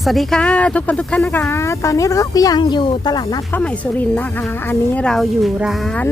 สวัสดีค่ะทุกคนทุกท่านนะคะ ตอนนี้เราก็ยังอยู่ตลาดนัดผ้าไหมสุรินทร์นะคะ อันนี้เราอยู่ร้าน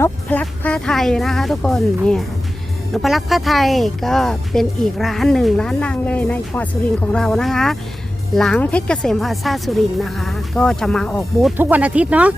นกพลักผ้าไทยนะคะ ทุกคนเนี่ยนกพลักผ้าไทยก็เป็นอีกร้านหนึ่งร้านดังเลยในจังหวัดสุรินทร์ของเรานะคะ หลังเพชรเกษมพาซาสุรินทร์นะคะ ก็จะมาออกบูธทุกวันอาทิตย์เนาะ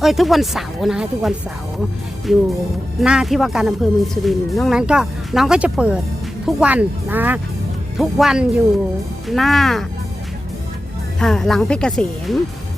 เอ้ยทุกวันเสาร์นะคะทุกวันเสาร์อยู่หน้าที่ว่าการอำเภอเมืองสุรินทร์นอกนั้นก็น้องก็จะเปิดทุกวันนะ ทุกวันอยู่หน้าหลังเพชรเกษม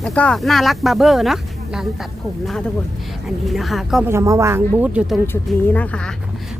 แล้วก็น่ารักบาร์เบอร์เนาะร้านตัดผมนะคะทุกคนอันนี้นะคะ ก็จะมาวางบูธอยู่ตรงจุดนี้นะคะ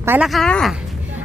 ไปแล้วค่ะ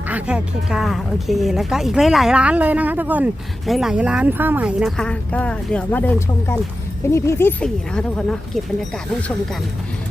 อะแค่แค่ค่ะโอเค แล้วก็อีกหลายๆร้านเลยนะคะ ทุกคนหลายๆร้านผ้าไหมนะคะ ก็เดี๋ยวมาเดินชมกันเป็น EP ที่สี่นะคะทุกคนเนาะเก็บบรรยากาศให้ชมกัน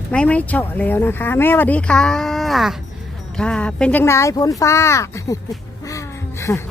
ไม่ไม่เฉาะแล้วนะคะ แม่สวัสดีค่ะ ค่ะ เป็นจังไดพ้นฟ้า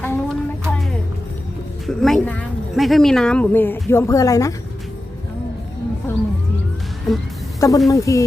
ทางนู้นไม่ค่อยไม่น้ำไม่ค่อยมีน้ำหมูแม่อยู่อำเภออะไรนะอำเภอเมืองจีนตำบลเมืองที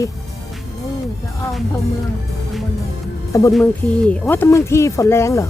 นี่จะเอาอำเภอเมืองตำบลเมืองตำบลเมืองทีโอ้ตำบลเมืองทีฝนแรงเหรอ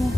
นี่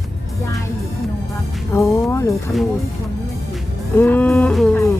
ยายอยู่พนมรัตน์อ๋อหนูทำโน้นฝนไม่ถึงอืมอืมอืม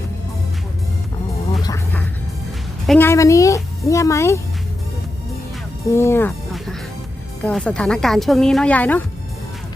อ๋อค่ะค่ะ เป็นไงวันนี้เงียบไหมเงียบเอาค่ะก็สถานการณ์ช่วงนี้เนาะยายเนาะ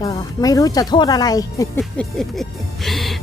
ก็ไม่รู้จะโทษอะไร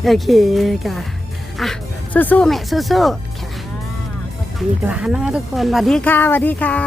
โอเคค่ะอะสู้ๆแม่สู้ๆค่ะอีกร้านนะคะทุกคนสวัสดีค่ะสวัสดีค่ะ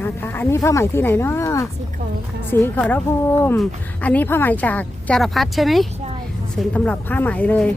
นะคะอันนี้ผ้าไหมที่ไหนเนาะสิโกค่ะสีขอรภูมิ อันนี้ผ้าไหมจากจารพัฒใช่ไหมใช่เสียงตำรับผ้าไหมเลย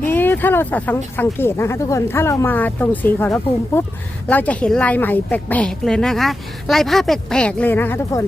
เอ๊ะถ้าเราสังสังเกตนะคะ ทุกคนถ้าเรามาตรงสีขอรภูมิปุ๊บเราจะเห็นลายไหมแปลกๆเลยนะคะ ลายผ้าแปลกๆเลยนะคะ ทุกคน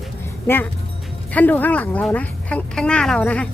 เนี่ย ท่านดูข้างหลังเรานะข้างข้างหน้าเรานะคะ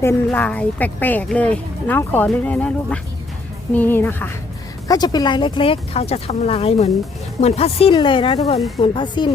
เป็นลายแปลกๆเลย น้องขอด้วยนะลูกนะนี่นะคะ ก็จะเป็นลายเล็ก ๆ เขาจะทำลายเหมือนเหมือนผ้าสิ้นเลยนะทุกคนเหมือนผ้าสิ้น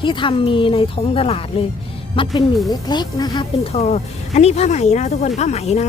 ที่ทำมีในท้องตลาดเลย มันเป็นหมีเล็ก ๆนะคะ เป็นทอ อันนี้ผ้าไหมนะทุกคนผ้าไหมนะ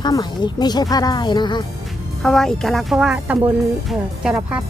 ผ้าไหมไม่ใช่ผ้าได้นะคะ เพราะว่าเอกลักษณ์เพราะว่าตำบลเอ่อจรพัฒ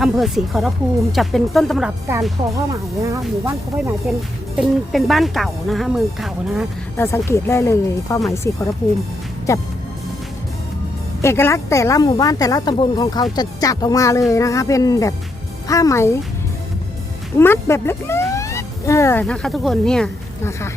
อำเภอศรีขอรภูมิ จะเป็นต้นตำรับการทอผ้าไหมนะคะหมู่บ้านเขาไปไหนเป็นเป็นเป็นบ้านเก่านะคะเมืองเก่านะคะเราสังเกตได้เลยผ้าไหมศรีขอรภูมิจะเอกลักษณ์แต่ละหมู่บ้านแต่ละตำบลของเขาจะจัดออกมาเลยนะคะ เป็นแบบผ้าไหม มัดแบบเล็กๆเออนะคะ ทุกคนเนี่ยนะคะ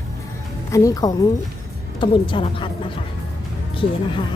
อันนี้ของตำบลจารพัฒนะคะโอเคนะคะ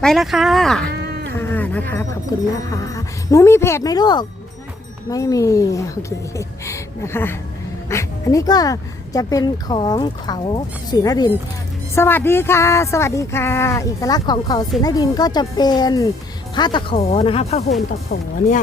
ไปล้วค่ะ ค่ะนะคะ ขอบคุณนะคะหนูมีเพจไหมลูก ไม่มี โอเคนะคะอันนี้ก็จะเป็นของเขาศรีนริน สวัสดีค่ะ สวัสดีค่ะเอกลักษณ์ของเขาศรีนรินก็จะเป็นผ้าตะขอนะคะผ้าโฮนตะขอเนี่ย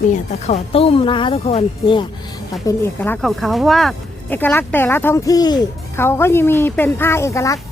เนี่ยตะขอตุ้มนะคะทุกคนเนี่ยจะเป็นเอกลักษณ์ของเขาเพราะว่าเอกลักษณ์แต่ละท้องที่เขาก็ยังมีเป็นผ้าเอกลักษณ์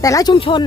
แต่ละชุมชน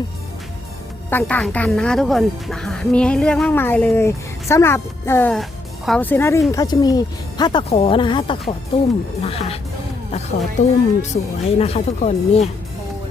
ต่างๆกันนะคะทุกคนนะคะมีให้เลือกมากมายเลยสำหรับเอ่อขวาวศรีนรินเขาจะมีผ้าตะขอนะคะตะขอตุ้มนะคะตะขอตุ้มสวยนะคะ ทุกคนเนี่ย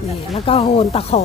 นี่แล้วก็โฮนตะขอ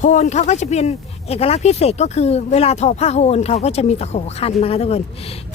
โฮนเขาก็จะเป็นเอกลักษณ์พิเศษก็คือ เวลาทอผ้าโฮนเขาก็จะมีตะขอคันนะคะทุกคน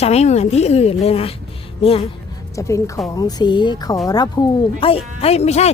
จะไม่เหมือนที่อื่นเลยนะเนี่ยจะเป็นของสีขอระภูมิเอ้ยเอ้ยไม่ใช่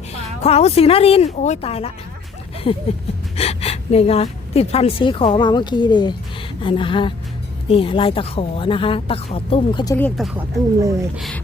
ขวาวศรีนรินโอ้ยตายละ นี่คะติดพันสีขอมาเมื่อกี้เลยอะนะคะเนี่ยลายตะขอนะคะ ตะขอตุ้มเขาจะเรียกตะขอตุ้มเลย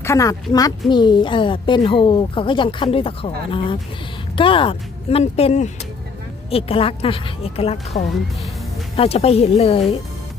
ขนาดมัดมีเออเป็นโฮเขาก็ยังขั้นด้วยตะขอนะคะก็มันเป็นเอกลักษณ์นะคะเอกลักษณ์ของเราจะไปเห็นเลย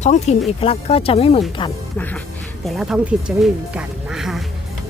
ท้องถิ่นเอกลักษณ์ก็จะไม่เหมือนกันนะคะ แต่ละท้องถิ่นจะไม่เหมือนกันนะคะ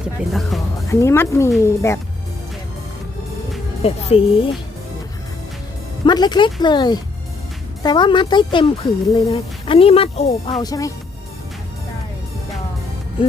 จะเป็นตะขอ อันนี้มัดมีแบบแบบสี มัดเล็กๆเลย แต่ว่ามัดได้เต็มผืนเลยนะ อันนี้มัดโอบเอาใช่ไหมได้จองอื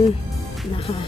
มนะคะ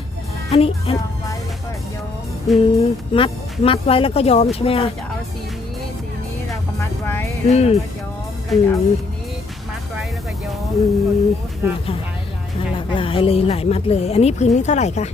อันนี้อันจองไว้แล้วก็ย้อมอืมมัดมัดไว้แล้วก็ย้อมใช่ไหมเราคะ จะเอาสีนี้ สีนี้เราก็มัดไว้อืแล้วมเราก็ย้อมแล้วจะเอาสีนี้มัดไว้แล้วก็ย้อมอืมหลากนะคะ หลายหลายหลากหลายเลยหลายมัดเลย อันนี้พื้นนี้เท่าไหร่คะ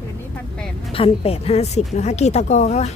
คืนนี้พันแปดพันแปดห้าสิบนะคะ กี่ตะกอคะ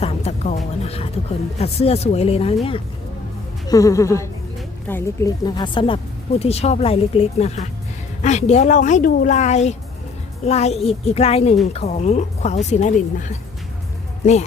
สามตะกอสามตะกนะคะ ทุกคนตัดเสื้อสวยเลยนะเนี่ยลายเล็กๆนะคะสำหรับผู้ที่ชอบลายเล็กๆนะคะอะเดี๋ยวเราให้ดูลายลายอีกอีกลายหนึ่งของขวาวศินรินนะคะเนี่ย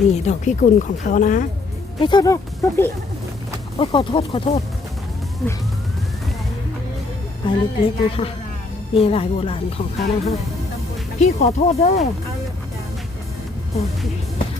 นี่เราที่กลัวนี่ดอกพิกุลของเขานะไม่โทษด้วยลูกดิโอ้ขอโทษขอโทษลายเล็กๆนะคะนี่ลายโบราณของเขานะคะพี่ขอโทษเด้อ โอเค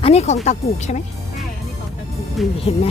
อันนี้ของตะกูกใช่ไหมใช่ อันนี้ของตะกูนี่เห็นไหม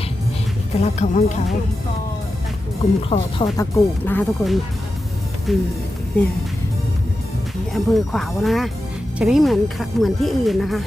เอกลักษณ์ของของเขากลุ่มคอตะกูกลุ่มคลอทอตะกูกนะคะทุกคนอืมเนี่ยนี่อำเภอขวาวนะจะไม่เหมือนค่ะเหมือนที่อื่นนะคะ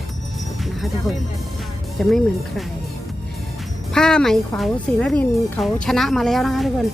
นะคะทุกคนจะไม่เหมือนใคร ผ้าไหมขวาวศรีนรินทร์เขาชนะมาแล้วนะคะทุกคน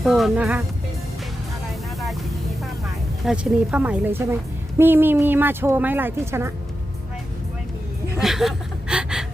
โคนนะคะเป็นเป็นอะไรนะราชินีผ้าไหมราชินีผ้าไหมเลยใช่ไหมมีมีมีมาโชว์ไหมลายที่ชนะไม่ไม่มี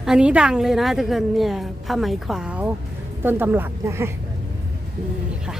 อันนี้ดังเลยนะทุกคนเนี่ยผ้าไหมขวาว ต้นตำรับนะคะนี่ค่ะ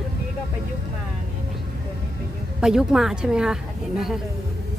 รุ่นนี้ก็ไปยุคมาเนี่ยตัวนี้ไปยุคประยุกต์มาใช่ไหมคะเห็นไหมคะ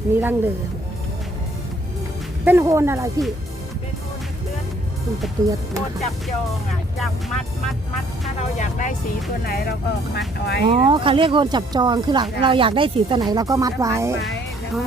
นี่ดั้งเดิม เป็นโฮนอะไรพี่เป็นโอนเพื่อนมันจะเตือนโอนะนคะจับจองอะจับมัดมัดมัดถ้าเราอยากได้สีตัวไหนเราก็มัดเอาไว้อ๋อเขาเรียกโฮนจับจองคือหลักเราอยากได้สีตัวไหนเราก็มัดไว้แล้วอ๋อ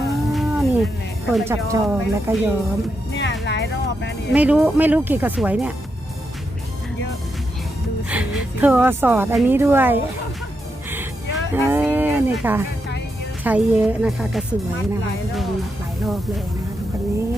ก็นี่ นั่นแหละโฮนจับจองแล้วก็ย้อม เนี่ยหลายรอบแล้วเนี่ยไม่รู้ไม่รู้กี่กระสวยเนี่ย เยอะดูสีสีเธอสอดอันนี้ด้วยเยอะเออนี่ค่ะ ใช้เยอะใช้เยอะนะคะ กระสวยนะคะทุกคนหลายรอบเลยนะคะทุกคนนี้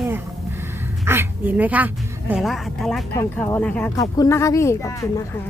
อะเห็นไหมคะ แต่ละอัตลักษณ์ของเขานะคะ ขอบคุณนะคะพี่ขอบคุณนะคะ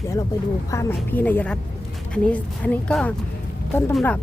เดี๋ยวเราไปดูผ้าไหมพี่นายรัตน์อันนี้อันนี้ก็ต้นตำรับ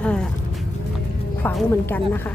เอ่อ ขวาเหมือนกันนะคะ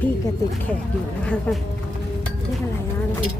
พี่แกติดแขกอยู่นะคะชื่ออะไรนะนี่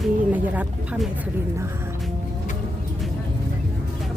พี่นายรัตผ้าไหมสุรินนะคะ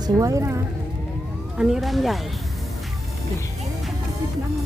สวยนะ อันนี้ร้านใหญ่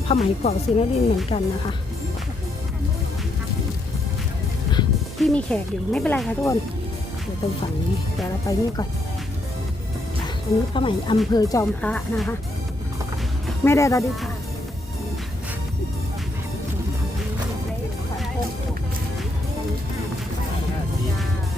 ผ้าไหมกวาวซีนรินเหมือนกันนะคะพี่มีแขกอยู่ไม่เป็นไรค่ะทุกคนเดี๋ยวตรงฝั่งนี้เดี๋ยวเราไปนี่ก่อน อันนี้ผ้าไหมอำเภอจอมพระนะคะ ไม่ได้ตอนดีค่ะ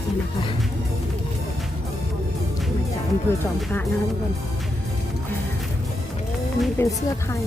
นี่นะคะมาจากอำเภอจอมพระนะคะทุกคนอันนี้เป็นเสื้อไทย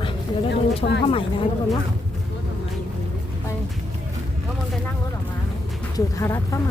อะเดี๋ยวเราเดินชมผ้าไหมนะคะทุกคนเนาะไปแล้วมันไปนั่งรถออกมาจุฬารัตน์ผ้าไหม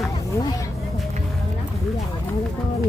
ใหญ่นะทุกคน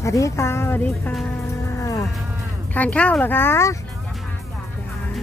สวัสดีค่ะสวัสดีค่ะ ทานข้าวเหรอคะ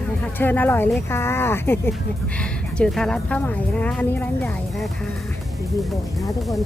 นะคะเชิญอร่อยเลยค่ะ จุฬารัตน์ผ้าไหมนะคะอันนี้ร้านใหญ่นะคะอยู่บ่อยนะทุกคน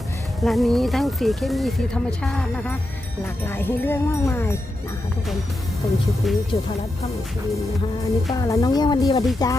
ร้านนี้ทั้งสีเคมีสีธรรมชาตินะคะ หลากหลายให้เรื่องมากมายนะคะ ทุกคนเป็นชุดนี้จุฬารัตน์ผ้าไหมสุรินทร์นะคะอันนี้ก็ร้านน้องเยี่ยมวันดีสวัสดีจ้า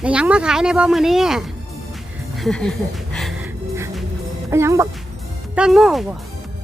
ในยังมาขายในบ่มือนี้อันยังบอกแตงโมบ่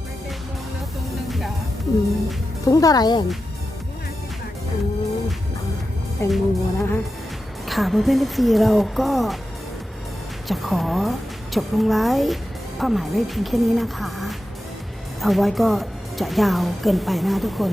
ไม่เป็นวงแล้วตรงนึงจ้ะอืมถุงเท่าไหร่เองห้าสิบบาทอ๋อแตงโมนะคะ ค่ะเพื่อนๆทุกทีเราก็จะขอจบลงไลฟ์ผ้าหมายไว้เพียงแค่นี้นะคะ เอาไว้ก็จะยาวเกินไปนะทุกคน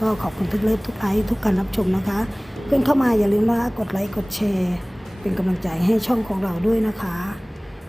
ก็ขอบคุณทุกเลิฟทุกไลฟ์ทุกการรับชมนะคะ เพื่อนเข้ามาอย่าลืมว่ากดไลค์กดแชร์ เป็นกำลังใจให้ช่องของเราด้วยนะคะ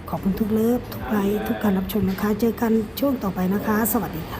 ขอบคุณทุกเลิฟทุกไลฟ์ทุกการรับชมนะคะ เจอกันช่วงต่อไปนะคะ สวัสดีค่ะ